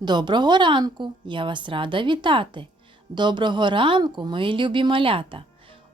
Доброго ранку! Я вас рада вітати. Доброго ранку, мої любі малята.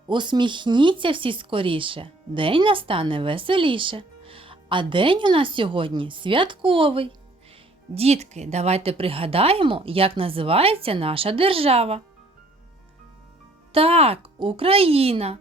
Усміхніться всі скоріше, день настане веселіше. А день у нас сьогодні святковий. Дітки, давайте пригадаємо, як називається наша держава. Так, Україна.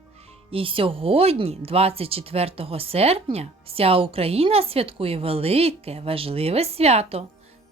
І сьогодні, 24 серпня, вся Україна святкує велике, важливе свято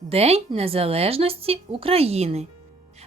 День Незалежності України.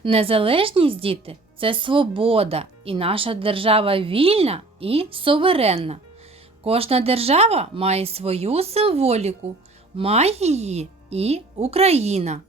Незалежність, діти, це свобода, і наша держава вільна і суверенна. Кожна держава має свою символіку, має її і Україна.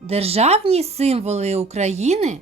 Державні символи України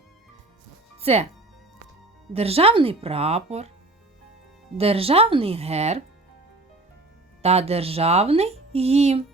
це державний прапор, державний герб та державний гімн.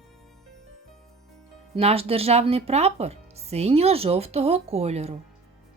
Наш державний прапор синьо-жовтого кольору.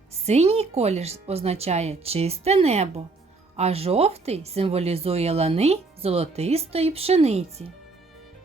Синій колір означає чисте небо, а жовтий символізує лани золотистої пшениці.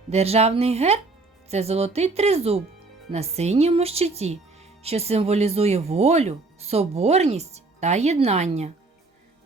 Державний герб це золотий тризуб на синьому щиті, що символізує волю, соборність та єднання.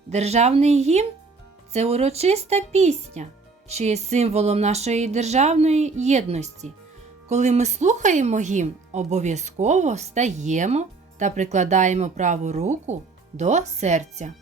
Державний гімн це урочиста пісня, що є символом нашої державної єдності. Коли ми слухаємо гімн, обов'язково встаємо та прикладаємо праву руку до серця.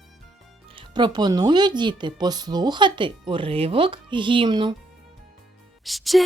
Пропоную діти послухати уривок гімну. Ще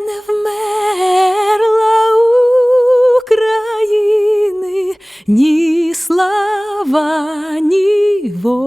не вмерла України ні слава, ні воля.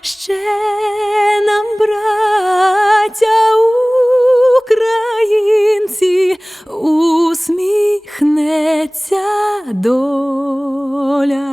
Ще доля.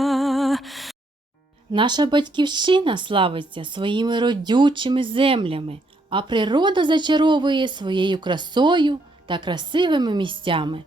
Наша батьківщина славиться своїми родючими землями, а природа зачаровує своєю красою та красивими місцями.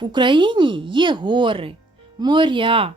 В Україні є гори, моря,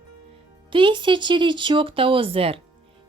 тисячі річок та озер,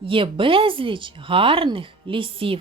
є безліч гарних лісів.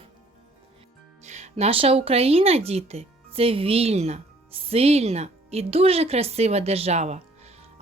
Наша Україна, діти, це вільна, сильна і дуже красива держава.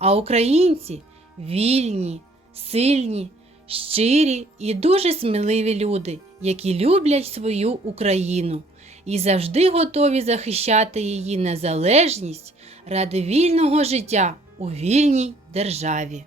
А українці вільні, сильні, щирі і дуже сміливі люди, які люблять свою Україну і завжди готові захищати її незалежність ради вільного життя у вільній державі.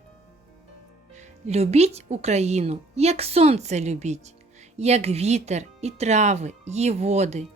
Любіть Україну, як сонце любіть, як вітер і трави, і води,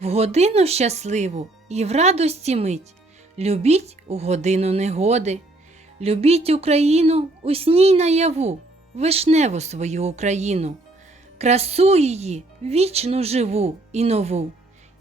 в годину щасливу і в радості мить. Любіть у годину негоди, любіть Україну у сній наяву, вишневу свою Україну, красу її вічно живу і нову,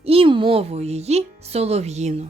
і мову її солов'їну.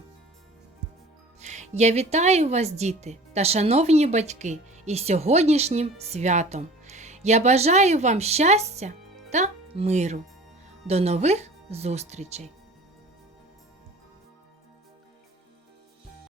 Я вітаю вас, діти та шановні батьки, із сьогоднішнім святом. Я бажаю вам щастя та миру. До нових зустрічей!